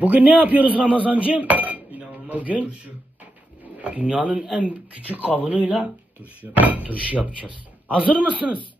Bugün ne yapıyoruz Ramazancığım? İnanılmaz Bugün- turşu. Dünyanın en küçük kavunuyla Turşu yap. turşu yapacağız. Hazır mısınız?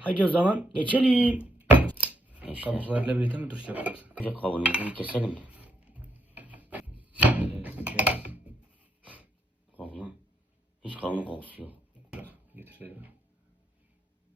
Haydi o zaman geçelim. Gençler, Kabuklarıyla birlikte mi turşu yapacaksın? bir de kavunumuzu bir keselim. Evet. Kavun. Hiç kavun kokusu yok. Bırak getirelim.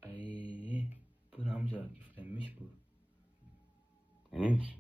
Ay, bu ne amca küflenmiş bu. Emin misin?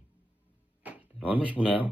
Ne olmuş buna ya?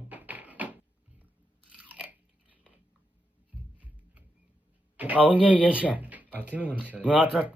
Bu kavun gel gençler. Atayım mı bunu dışarı? Bunu at at.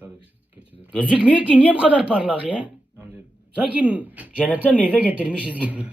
Tabii. Gözükmüyor ki niye bu kadar parlak ya? Amca Sanki cennete meyve getirmişiz gibi.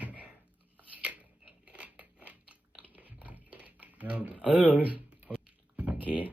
ne oldu? Öyle olur. 2,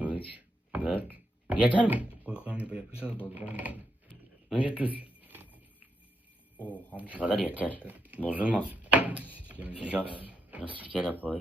3, 4. Yeter mi? Koy koy amca böyle yapıyorsanız bozulmaz. Önce tuz. Oo. Şu kadar yeter. Bozulmaz. Sıcak. Biraz sirke de koy.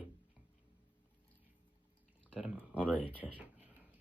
Yeter mi? O da yeter.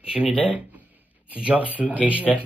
Şimdi de sıcak su geçti.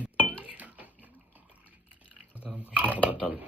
Atalım kapatalım. Kapatalım.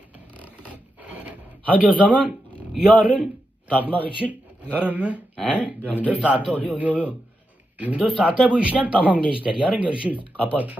Hadi o zaman yarın tatmak için Yarın mı? he? Bir hafta 24 saate oluyor. Yok yok. 24 saate bu işlem tamam gençler. Yarın görüşürüz. Kapat.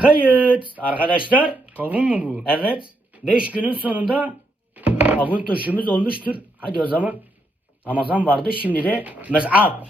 Kayıt. Arkadaşlar. Kavun mu bu? Evet. 5 günün sonunda avun turşumuz olmuştur. Hadi o zaman. Ramazan vardı. Şimdi de mezat.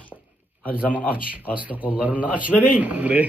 Hadi zaman aç. Hasta kollarınla aç bebeğim. Buraya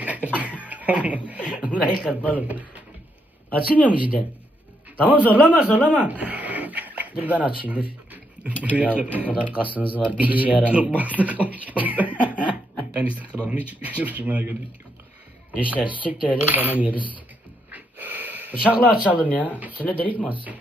Burayı kırpalım. Açılmıyor mu cidden? Tamam zorlama zorlama. Dur ben açayım dur. Ya bu kadar kasınız var bir işe yaramıyor. ben işte kralım hiç hoşuma gerek yok. Gençler siktir edin denemiyoruz. Bıçakla açalım ya. Üstüne delik mi açsın?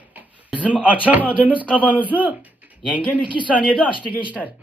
Bizim açamadığımız kavanozu yengem iki saniyede açtı gençler.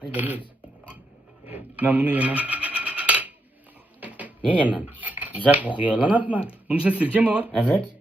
Hadi deniyoruz. Ben bunu yemem. Ne yemem? Güzel kokuyor lan atma. Bunun içinde sirke mi var? Evet.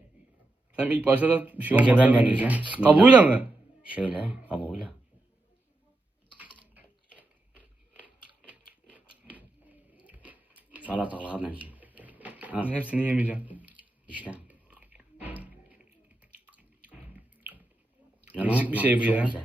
Sen ilk başta da bir şey Önce olmaz. ben deneyeceğim. Bismillah. Kabuğuyla mı? Şöyle kabuğuyla. Salatalığa benziyor. Ha Hepsini yemeyeceğim. işte. Değişik bir şey bu çok ya. güzel.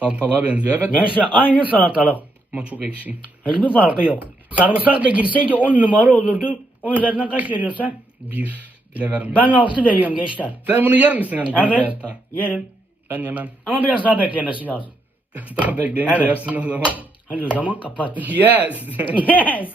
Salatalığa benziyor evet. Neyse aynı salatalık. Ama çok ekşi. Hiçbir farkı yok. Sarımsak da girseydi 10 numara olurdu. 10 üzerinden kaç veriyorsun? Bir. Bile vermiyorum. Ben 6 veriyorum gençler. Sen bunu yer misin hani günlük Evet. hayatta? Yerim. Ben yemem. Ama biraz daha beklemesi lazım. Daha bekleyince Evet. yersin o zaman. Hadi o zaman kapat. Yes. yes.